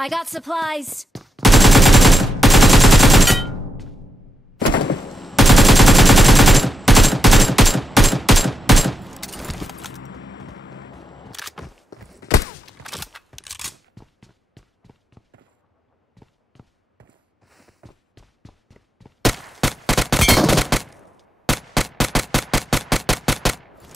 I got supplies.